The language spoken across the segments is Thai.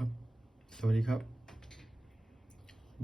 ครับ สวัสดีครับ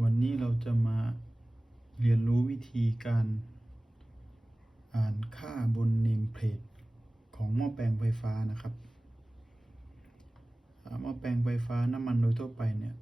วันนี้เราจะมาเรียนรู้วิธีการอ่านค่าบนเนมเพลทของหม้อแปลงไฟฟ้านะครับอ่าหม้อแปลงไฟฟ้าน้ำมันโดยทั่วไปเนี่ย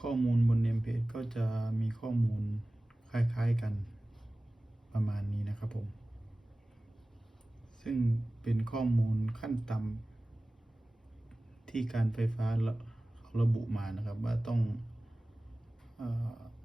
ข้อมูลบนเนมเพลทก็จะมีข้อมูลคล้ายๆกันประมาณนี้นะครับผม ซึ่งเป็นข้อมูลขั้นต่ำ ที่การไฟฟ้าระเขาระบุมานะครับ ว่าต้องอ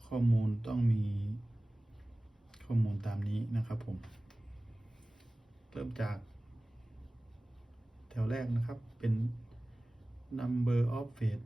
ข้อมูลต้องมีข้อมูลตามนี้นะครับผม เริ่มจาก แถวแรกนะครับเป็น number of phase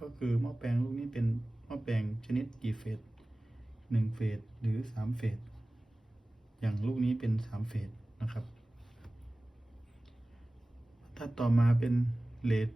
ก็คือหม้อแปลงลูกนี้เป็นหม้อแปลงชนิดกี่เฟสหนึ่งเฟสหรือสามเฟสอย่างลูกนี้เป็นสามเฟสนะครับถ้าต่อมาเป็น rate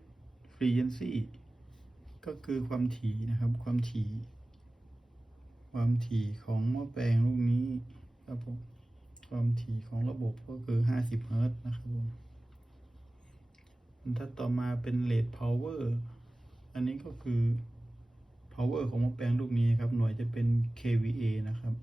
frequency ก็คือความถี่นะครับ ความถี่ ความถี่ของหม้อแปลงลูกนี้ครับผมความถี่ของระบบก็คือ 50เฮิร์ตนะครับผมถ้าต่อมาเป็น rate power อันนี้ก็คือ power ของหม้อแปลงลูกนี้ครับ หน่วยจะเป็น kVA นะครับ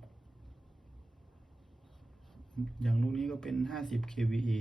อย่างลูกนี้ก็เป็น 50 kVA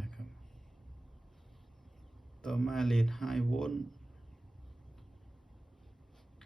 นะครับ ต่อมาเลทไฮโวลต์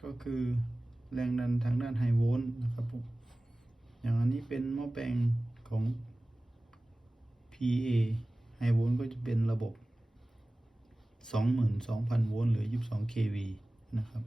ก็คือแรงดันทางด้านไฮโวลต์นะครับผมอย่างอันนี้เป็นหม้อแปลงของ PA ไฮโวลต์ก็จะเป็นระบบ 22,000 โวลต์หรือ 22 kV นะครับ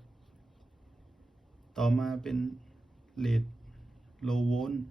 ต่อมาเป็นเลทโลโวลต์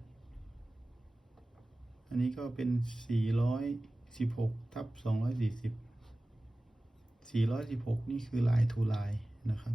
อันนี้ก็เป็น 416 ทับ 240 416 นี่คือลายทูลายนะครับ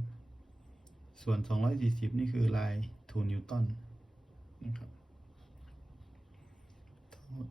ส่วน 240 นี่คือลายทูนิวตันนะครับ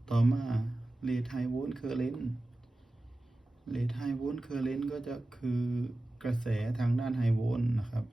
ต่อมาเลทไฮโวลต์เคอร์เรนต์เลทไฮโวลต์เคอร์เรนต์ก็จะคือกระแสทางด้านไฮโวลต์นะครับ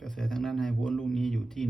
กระแสทางด้านไฮโวลต์ลูกนี้อยู่ที่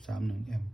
1.31 แอมป์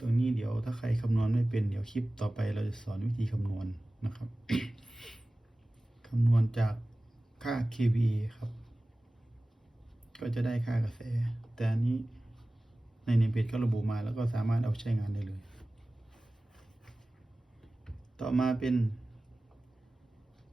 ตรงนี้เดี๋ยวถ้าใครคำนวณไม่เป็นเดี๋ยวคลิปต่อไปเราจะสอนวิธีคำนวณนะครับ คำนวณจากค่า kVA ครับ ก็จะได้ค่ากระแส แต่อันนี้ในเนมเพจก็ระบุมาแล้วก็สามารถเอาใช้งานได้เลย ต่อมาเป็น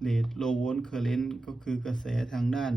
rate low volt current ก็คือกระแสทางด้าน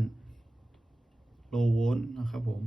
low volt นะครับผม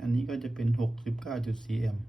อันนี้ก็จะเป็น 69.4แอมป์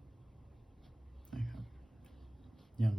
นะครับ อย่าง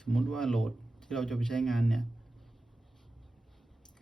สมมุติว่าโหลดที่เราจะไปใช้งานเนี่ย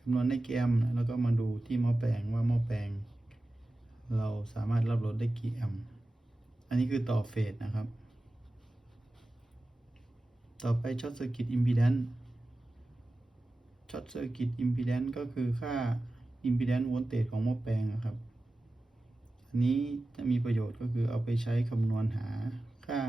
คำนวณได้แกมแล้วก็มาดูที่หม้อแปลงว่าหม้อแปลง เราสามารถรับรถได้กี่แอมป์อันนี้คือต่อเฟสนะครับ ต่อไปช็อตเซอร์กิตอิมพีแดนช็อตเซอร์กิตอิมพีแดนก็คือค่าอิมพีแดนโวลเตจของหม้อแปลงนะครับ อันนี้จะมีประโยชน์ก็คือเอาไปใช้คำนวณหาค่า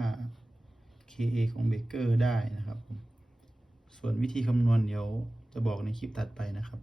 KA ของเบเกอร์ได้นะครับ ส่วนวิธีคำนวณเดี๋ยว จะบอกในคลิปถัดไปนะครับ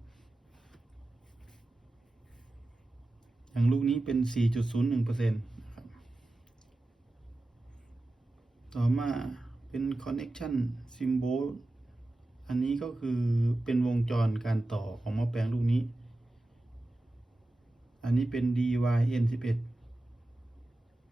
อย่างลูกนี้เป็น 4.01%นะครับ ต่อมาเป็น connection symbol อันนี้ก็คือเป็นวงจรการต่อของหม้อแปลงลูกนี้ อันนี้เป็น dyn11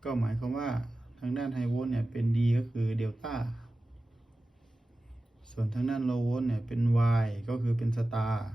ก็หมายความว่าทางด้านไฮโวลต์เนี่ยเป็น d ก็คือเดลต้า ส่วนทางด้านโลโวลต์เนี่ยเป็น y ก็คือเป็นสตาร์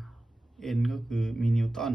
n ก็คือมีนิวตัน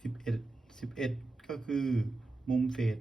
11 11 ก็คือมุมเฟส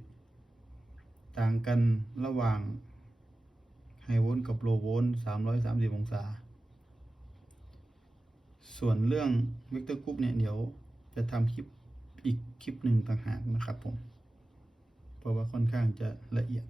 ต่างกันระหว่างไฮโวลต์กับโลโวลต์330 องศา ส่วนเรื่องเวกเตอร์กรุ๊ปเนี่ย เดี๋ยวจะทำคลิปอีกคลิปหนึ่งต่างหากนะครับผม เพราะว่าค่อนข้างจะละเอียด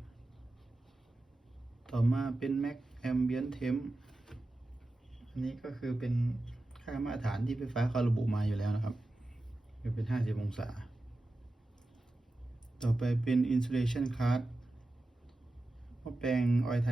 ต่อมาเป็น Max Ambient Temp อันนี้ก็คือเป็นค่ามาตรฐานที่ไฟฟ้าเขาระบุมาอยู่แล้วนะครับคือเป็น 50 องศา ต่อไปเป็น Insulation Class หม้อแปลงออยไท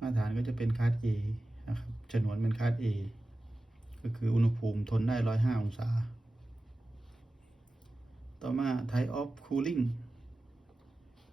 มาตรฐานก็จะเป็นคลาส A นะครับฉนวนเป็นคลาส A ก็คืออุณหภูมิทนได้ 105 องศา ต่อมา Type of Cooling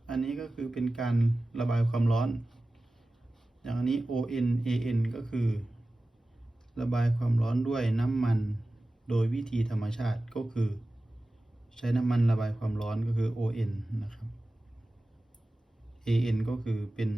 อันนี้ก็คือเป็นการระบายความร้อน อย่างนี้ ON AN ก็คือ ระบายความร้อนด้วยน้ำมันโดยวิธีธรรมชาติก็คือ ใช้น้ำมันระบายความร้อนก็คือ ON นะครับ AN ก็คือเป็น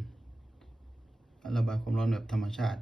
ระบายความร้อนแบบธรรมชาติ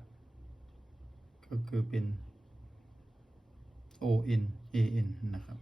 ก็คือเป็น ON AN นะครับ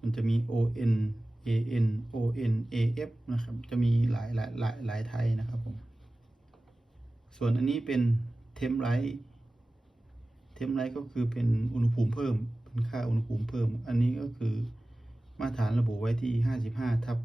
มันจะมี ON AN ON AF นะครับ จะมีหลายหลายหลายหลายไทยนะครับผม ส่วนอันนี้เป็นเทมไลท์เทมไลท์ก็คือเป็นอุณหภูมิเพิ่ม เป็นค่าอุณหภูมิเพิ่ม อันนี้ก็คือมาตรฐานระบุไว้ที่ห้าสิบห้าทับ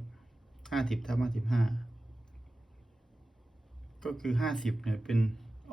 ห้าสิบทับห้าสิบห้าก็คือห้าสิบเนี่ยเป็น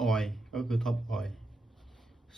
ออยก็คือท็อปออย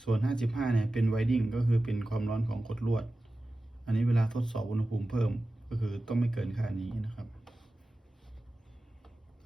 ส่วนห้าสิบห้าเนี่ยเป็นไวดิ้งก็คือเป็นความร้อนของกดลวด อันนี้เวลาทดสอบอุณหภูมิเพิ่ม ก็คือต้องไม่เกินค่านี้นะครับ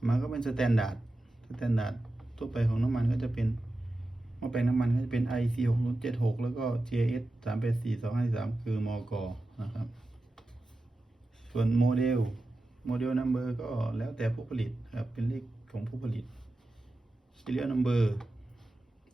มาก็เป็นสแตนดาร์ดสแตนดาร์ดทั่วไปของน้ำมันก็จะเป็นหม้อแปลงน้ำมันก็จะเป็น IC 6 0 7 6แล้วก็ JS 3 8 4 2 5 3คือมกนะครับ ส่วนโมเดลโมเดลนัมเบอร์ก็แล้วแต่ผู้ผลิตครับเป็นเลขของผู้ผลิต serial number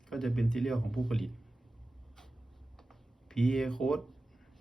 ก็จะเป็น serial ของผู้ผลิต PA code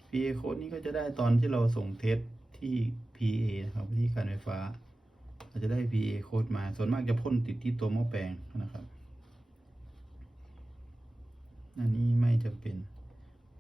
PA code นี้ก็จะได้ตอนที่เราส่งเทส ที่ PA นะครับที่การไฟฟ้า เราจะได้ PA code มา ส่วนมากจะพ่นติดที่ตัวหม้อแปลงนะครับอันนี้ไม่จำเป็น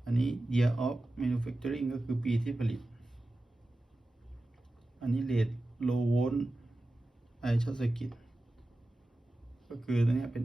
อันนี้ year of manufacturing ก็คือปีที่ผลิต อันนี้ rate low volt i short circuit ก็คือตัวนี้เป็น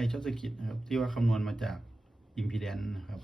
i short circuit นะครับ ที่ว่าคำนวณมาจาก impedance นะครับ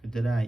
ก็จะได้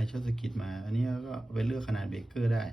i short circuit มา อันนี้ก็ไปเลือกขนาดเบรกเกอร์ได้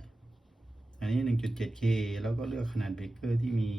อันนี้ 1.7K แล้วก็เลือกขนาดเบรกเกอร์ที่มี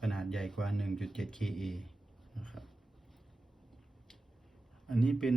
ขนาดใหญ่กว่า 1.7KA นะครับ อันนี้เป็น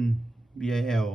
BIL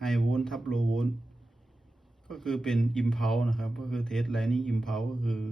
High Volt ทับ Low Volt ก็คือเป็น Impulse นะครับ ก็คือ Test Lining Impulse ก็คือ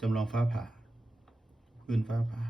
จำลองฟ้าผ่าคลื่นฟ้าผ่า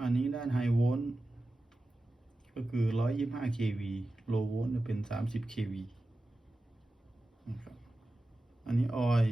อันนี้ด้าน High Volt ก็คือ 125 kV Low Volt จะเป็น 30 kV นะครับ อันนี้ออย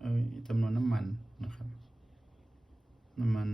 เออจำนวนน้ำมันนะครับ น้ำมัน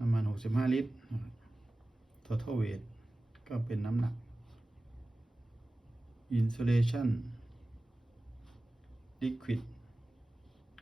น้ำมัน 65 ลิตรนะครับ total weight ก็เป็นน้ำหนัก insulation liquid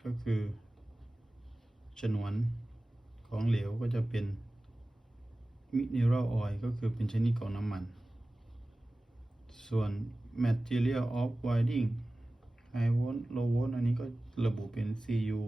ก็คือ ฉนวนของเหลวก็จะเป็น mineral oil ก็คือเป็นชนิดของน้ำมัน ส่วน material of winding high volt low volt อันนี้ก็ระบุเป็น CU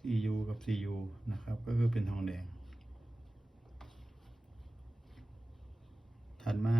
CU กับ CU นะครับ ก็คือเป็นทองแดง ถัดมา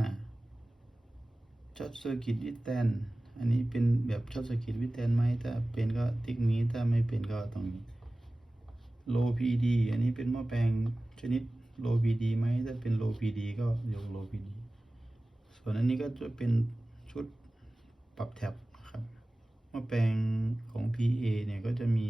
ช็อตเซอร์กิตวิแตนอันนี้เป็นแบบช็อตเซอร์กิตวิแตนไหมถ้าเป็นก็ติ๊กนี้ถ้าไม่เป็นก็ตรงนี้ low PD อันนี้เป็นหม้อแปลงชนิด low PD ไหมถ้าเป็น low PD ก็ยก low PD ส่วนอันนี้ก็จะเป็นชุดปรับแท็บนะครับม้อแปลงของ PA เนี่ยก็จะมี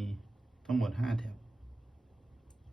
ทั้งหมด 5 แท็บ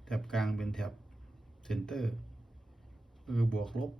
แท็บกลางเป็นแท็บเซนเตอร์คือบวกลบ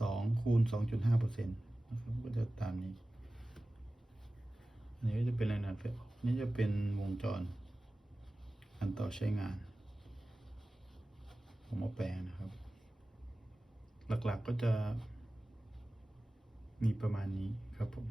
สองคูณสองจุดห้าเปอร์เซ็นต์นะครับก็จะตามนี้ อันนี้ก็จะเป็นแรงดันไฟออกอันนี้จะเป็นวงจรการต่อใช้งาน ของหม้อแปลงนะครับ หลักๆก็จะมีประมาณนี้ครับผม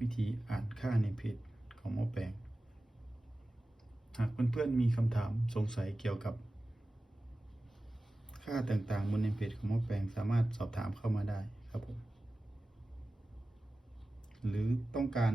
วิธีอ่านค่าในเพจของหมอแปลง หากเพื่อนๆมีคำถามสงสัยเกี่ยวกับ ค่าต่างๆ บนในเพจของหมอแปลงสามารถสอบถามเข้ามาได้ครับผม หรือต้องการ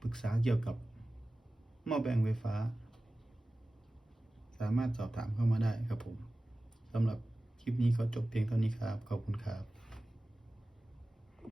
ปรึกษาเกี่ยวกับหม้อแปลงไฟฟ้า สามารถสอบถามเข้ามาได้ครับผมสำหรับคลิปนี้ขอจบเพียงเท่านี้ครับ ขอบคุณครับ